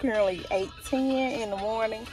currently 8.10 in the morning.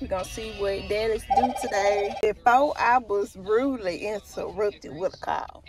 We're gonna see what Dallas do today. Before I was rudely interrupted with a call.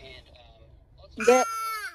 Da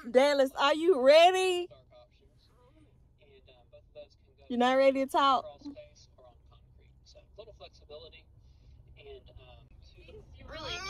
Dallas, are you ready? You're not ready to talk?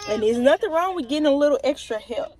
And there's nothing wrong with getting a little extra help.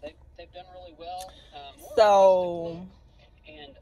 So,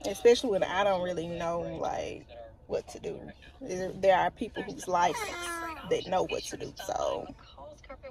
Uh, especially when I don't really know like what to do. There, are people who's licensed that know what to do. So,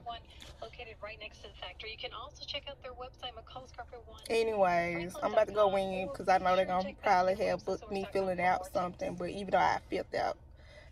One, located right next to the factory. You can also check out their website, McCall's Carpet One. anyways, I'm about to go in because I know they're gonna probably have booked me filling out something. But even though I filled out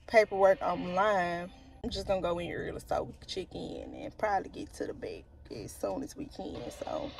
paperwork online, I'm just gonna go in early so we can check in and probably get to the bank as soon as we can. So,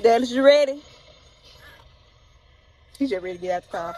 Dallas, you ready? He's just ready to get out the car.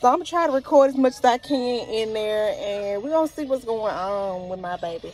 So I'm gonna try to record as much as I can in there and we're gonna see what's going on with my baby.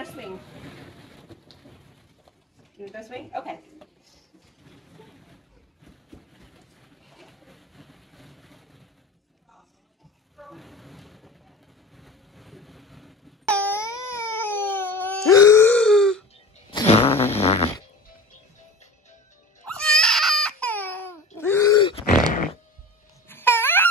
Want swing? You swing? Okay.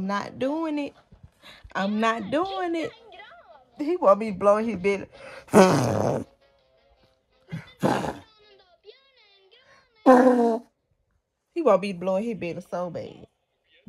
I'm not doing it. I'm not doing it. He want me blowing his belly. he want me blowing his belly so bad.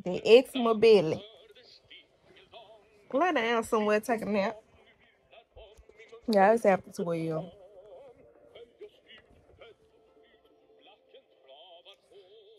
The eczema belly. Lie down somewhere, take a nap. Yeah, it's after 12.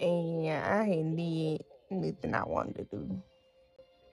And I hadn't did nothing I wanted to do.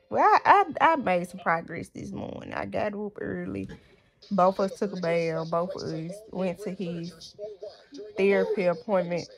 Well, I, I, I made some progress this morning. I got up early. Both of us took a bath. Both of us went to his therapy appointment.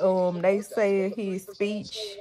Um, they say his speech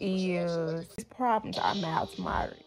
is his problems are mild to moderate.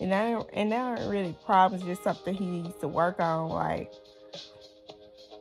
And that and that aren't really problems, just something he needs to work on, like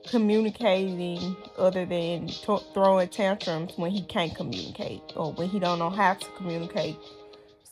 communicating other than t- throwing tantrums when he can't communicate or when he don't know how to communicate.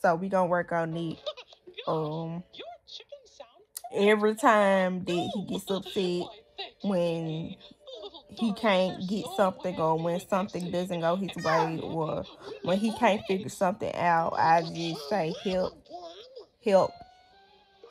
So we gonna work on it. Um, every time that he gets upset when he can't get something or when something doesn't go his way or when he can't figure something out, I just say help, help,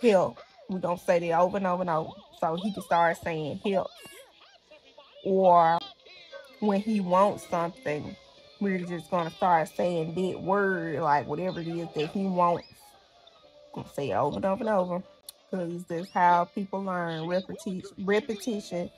help. We're gonna say that over and over and over so he can start saying help. Or when he wants something, we're just gonna start saying that word, like whatever it is that he wants. Gonna say it over and over and over. Because that's how people learn repetition repetition.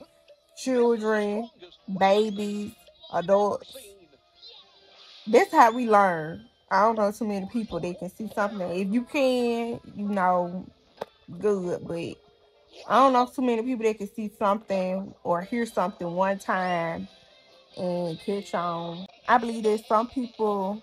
Children, babies, adults. That's how we learn. I don't know too many people that can see something. If you can, you know, good, but I don't know too many people that can see something or hear something one time and catch on. I believe that some people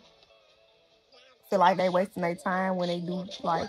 feel like they're wasting their time when they do like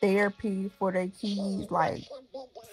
therapy for their kids, like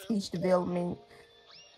speech development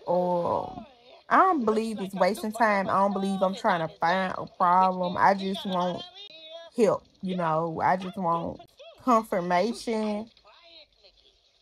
or I don't believe it's wasting time. I don't believe I'm trying to find a problem. I just want help, you know. I just want confirmation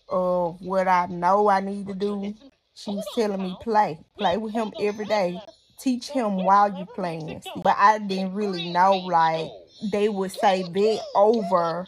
of what I know I need to do. She's telling me play. Play with him every day. Teach him while you playing. But I didn't really know like they would say that over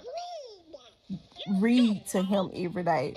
read to him every day.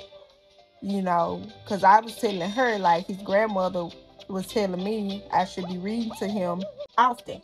You know, because I was telling her like his grandmother was telling me I should be reading to him often.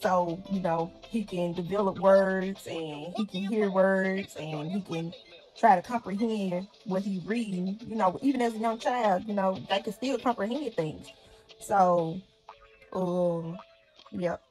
So, you know, he can develop words and he can hear words and he can try to comprehend what he's reading. You know, even as a young child, you know, they can still comprehend things. So, um, yep.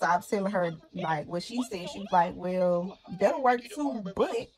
So I was telling her like what she said. She was like, "Well, that'll work too, but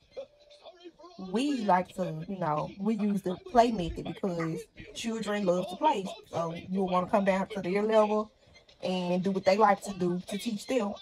we like to, you know, we use the play method because children love to play. So you want to come down to their level and do what they like to do to teach them.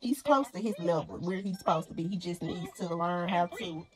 He's close to his level where he's supposed to be. He just needs to learn how to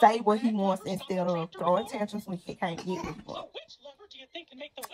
say what he wants instead of throwing tantrums when he can't get what he wants.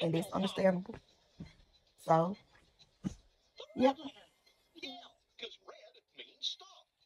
And that's understandable. So, yep.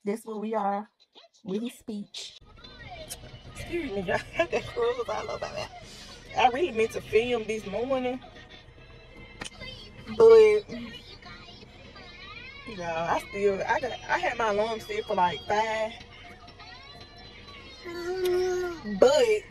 That's what we are with his speech. Excuse me, y'all. I got cruise all over that. I really meant to film this morning. But know, I still I got I had my alarm set for like five. But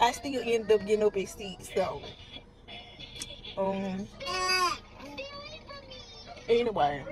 I still ended up getting up at six, so um anyway.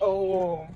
Oh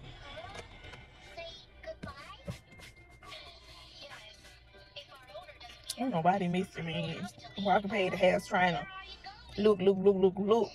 I don't know why they me. Walking pay the house trying to look, look, look, look, look.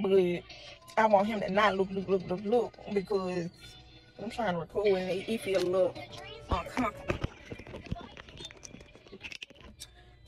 But I want him to not look, look, look, look, look because I'm trying to record and he feel a little uncomfortable.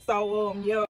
So um yeah.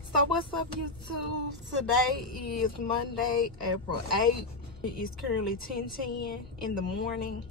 So what's up YouTube? Today is Monday, April 8th. It is currently 10 10 in the morning.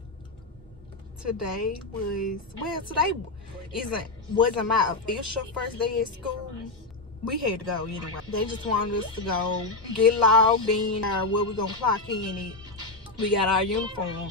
Today was well today isn't wasn't my official first day at school. We had to go anyway. They just wanted us to go get logged in or where we gonna clock in it. We got our uniform.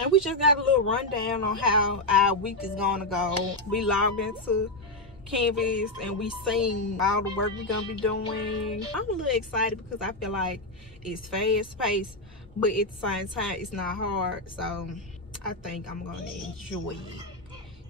And we just got a little rundown on how our week is gonna go. We logged into Canvas and we seen all the work we're gonna be doing. I'm a little excited because I feel like it's fast paced, but at the same time, it's not hard. So I think I'm gonna enjoy it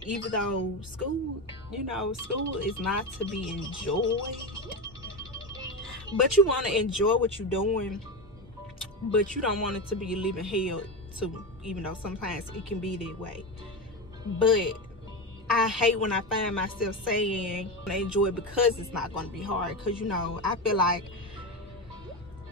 even though school, you know, school is not to be enjoyed. But you want to enjoy what you're doing, but you don't want it to be living hell to, even though sometimes it can be that way. But I hate when I find myself saying I enjoy it because it's not going to be hard. Because, you know, I feel like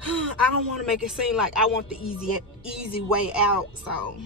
I don't want to make it seem like I want the easy easy way out. So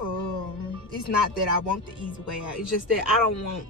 um it's not that i want the easy way out. It's just that i don't want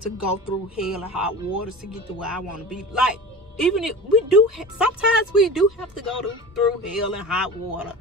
to go through hell and hot waters to get to where i want to be. Like even if we do sometimes we do have to go to, through hell and hot water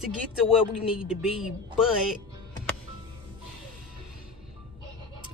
to get to where we need to be but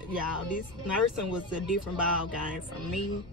y'all this nursing was a different ball game for me.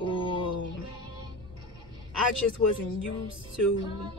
Um i just wasn't used to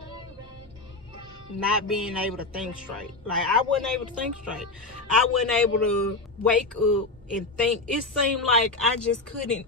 not being able to think straight. Like I wasn't able to think straight. I wasn't able to wake up and think. It seemed like I just couldn't.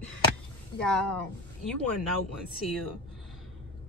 Y'all, you wouldn't know until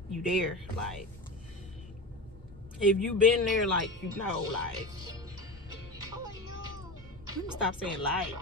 you there. Like if you been there, like you know, like. Let me stop saying like.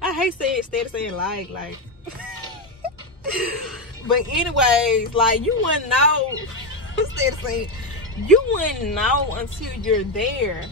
I hate saying instead of saying like, like. but anyways, like you wouldn't know instead of saying you wouldn't know until you're there.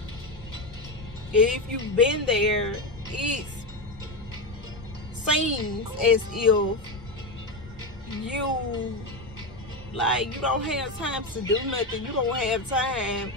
If you've been there, it seems as if you like you don't have time to do nothing. You don't have time.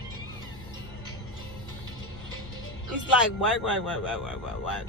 It's like work, work, work, work, work, work, work.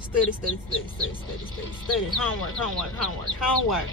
Study, study, study, study, study, study, study. Homework, homework, homework, homework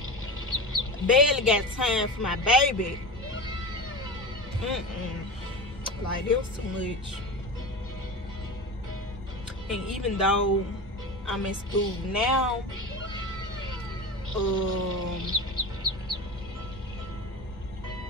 barely got time for my baby. Mm-mm. Like it was too much. And even though I'm in school now, um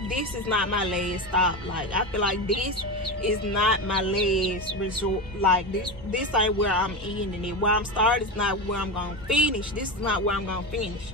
this is not my last stop. Like I feel like this is not my last resort. Like this this ain't where I'm ending it. Where I'm starting is not where I'm gonna finish. This is not where I'm gonna finish.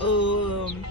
Um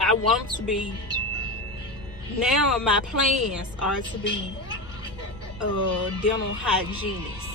I want to be now my plans are to be a dental hygienist.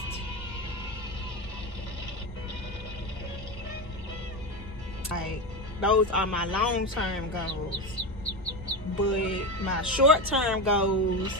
Like those are my long-term goals but my short-term goals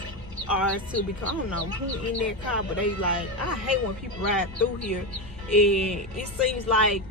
are to become I don't know who in their car but they like I hate when people ride through here and it seems like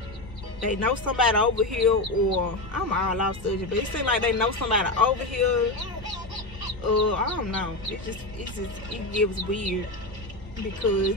they know somebody over here or I'm all off subject but it seems like they know somebody over here uh I don't know it just it just it gives weird because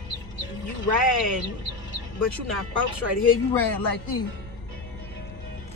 you ride but you're not focused right here you ride like this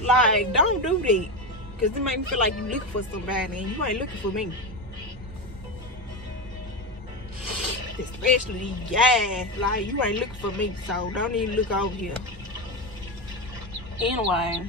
like don't do that because it make me feel like you looking for somebody and you ain't looking for me. Especially, yeah, like you ain't looking for me, so don't even look over here. Anyway,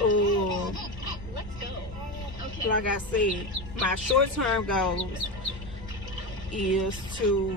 uh, like I said, my short-term goals is to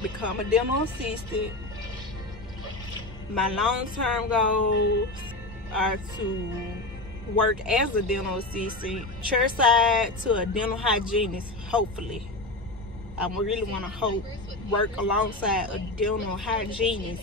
become a dental assistant. My long-term goals are to work as a dental assistant, chairside to a dental hygienist, hopefully. I really want to hope work alongside a dental hygienist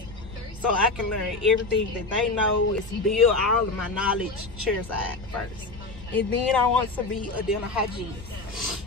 so I can learn everything that they know is build all of my knowledge chairside first. And then I want to be a dental hygienist.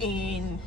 And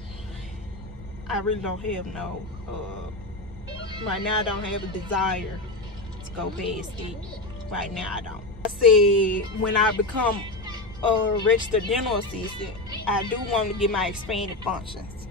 I really don't have no, uh, right now I don't have a desire to go past it right now I don't. I said when I become a registered dental assistant, I do want to get my expanded functions.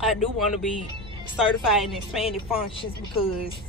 I do want to be certified in expanded functions because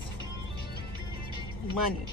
money.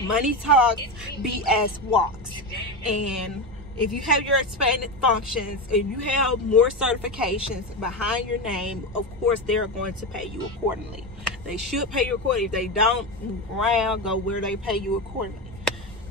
Money talks, BS walks. And if you have your expanded functions, if you have more certifications behind your name, of course they're going to pay you accordingly. They should pay you accordingly. If they don't, around, go where they pay you accordingly.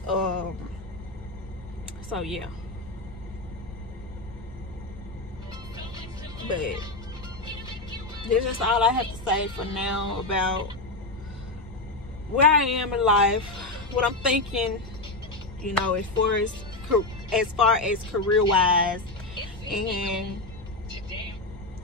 Um, so yeah. But that's just all I have to say for now about where I am in life, what I'm thinking, you know, as far as as far as career wise, and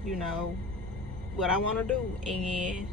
you know what I want to do, and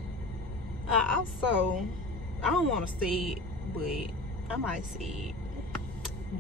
I also, I don't want to see it, but I might see it.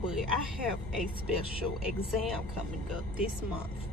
But I have a special exam coming up this month.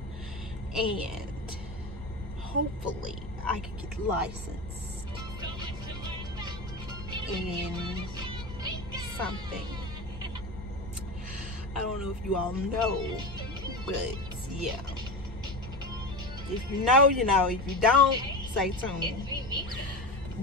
And hopefully I can get licensed in something. I don't know if you all know, but yeah. If you know, you know. If you don't, stay tuned.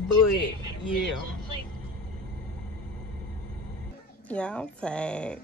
But yeah. Yeah, I'm tired.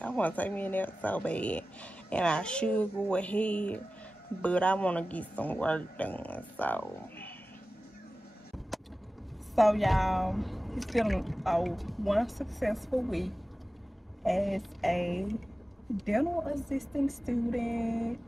I want to take me in there so bad. And I should go ahead. But I want to get some work done. So. So y'all, it's been a one successful week as a dental assisting student.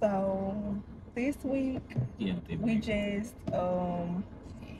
So this week yeah, we just um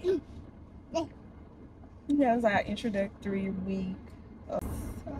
that was our introductory week of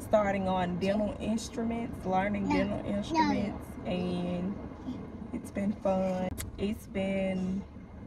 starting on dental instruments, learning dental instruments and it's been fun. It's been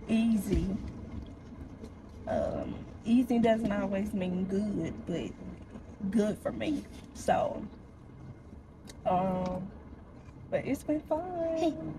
easy. Um, easy doesn't always mean good, but good for me. So um but it's been fun.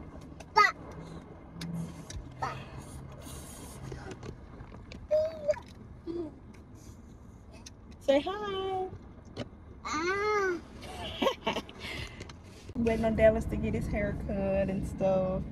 Say hi. Ah. Waiting on Dallas to get his hair cut and stuff.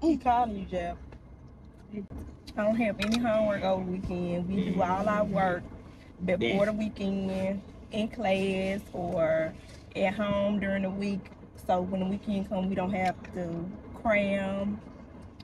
He calling you, Jeff. I don't have any homework over the weekend. We do all our work before the weekend in class or at home during the week. So when the weekend comes, we don't have to cram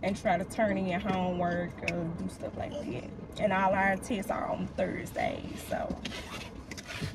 and try to turn in homework or do stuff like that. And all our tests are on Thursdays, so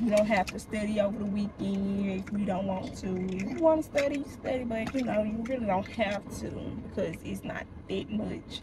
you don't have to study over the weekend if you don't want to. If you want to study, study, but you know, you really don't have to because it's not that much.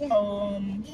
And, um,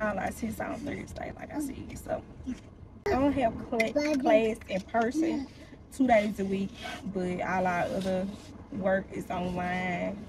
all our tests on Thursday, like I said. So I don't have cl class in person two days a week, but all our other work is online.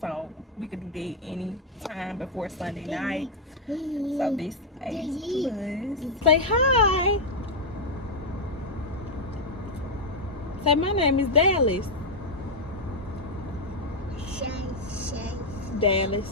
So we could do that any time before Sunday night. So this is plus. Say hi. Say my name is Dallas. Dallas.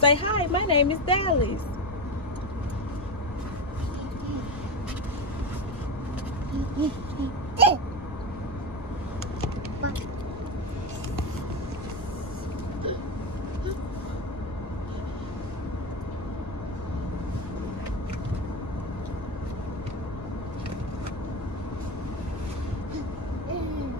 Say hi, my name is Dallas.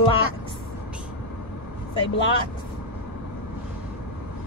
blocks. Say blocks.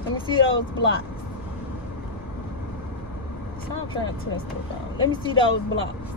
Let me see those blocks. Stop trying to twist it down. Let me see those blocks.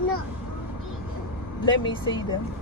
No. Let me see them.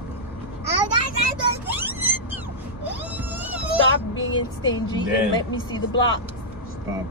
Stop being stingy Dad. and let me see the blocks. Stop.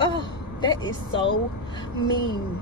Oh, that is so mean.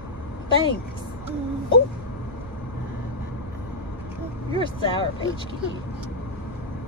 Thanks. Oh, you're a sour patch kid.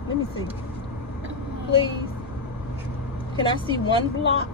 Let me see. Please. Can I see one block?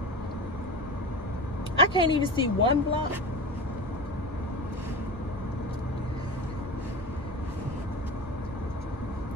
I can't even see one block.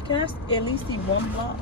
Can I at least see one block?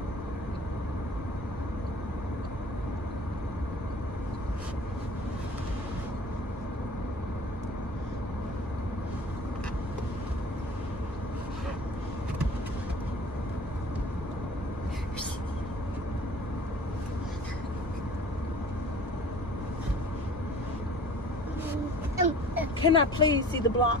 Can I please see the blocks?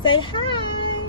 Say hi.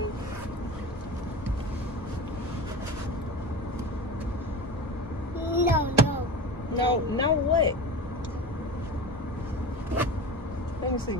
No, no. No, no what? Let me see.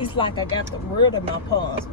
It's like I got the word in my palms.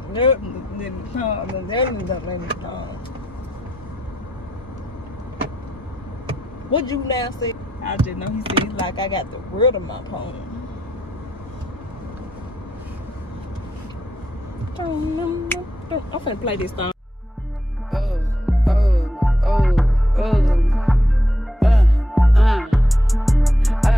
What'd you now say? I just know he said like I got the word in my palm. I'm finna play this song.